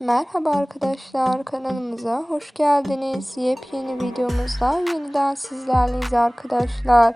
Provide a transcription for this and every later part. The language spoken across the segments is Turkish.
Merhaba arkadaşlar kanalımıza hoş geldiniz. Yepyeni videomuzda yeniden sizlerleyiz arkadaşlar.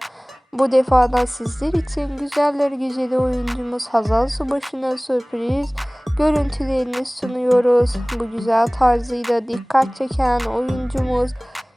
Bu defa da sizler için güzeller güzeli oyuncumuz Hazal Subaşı'na sürpriz görüntülerini sunuyoruz. Bu güzel tarzıyla dikkat çeken oyuncumuz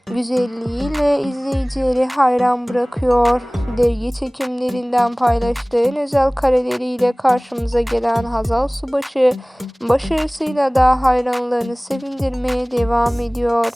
güzelliğiyle izleyicileri hayran bırakıyor. Dergi çekimlerinden paylaştığı özel kareleriyle karşımıza gelen Hazal Subaşı başarısıyla da hayranlarını sevindirmeye devam ediyor.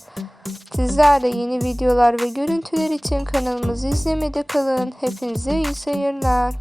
Sizler de yeni videolar ve görüntüler için kanalımızı izlemede kalın. Hepinize iyi seyirler.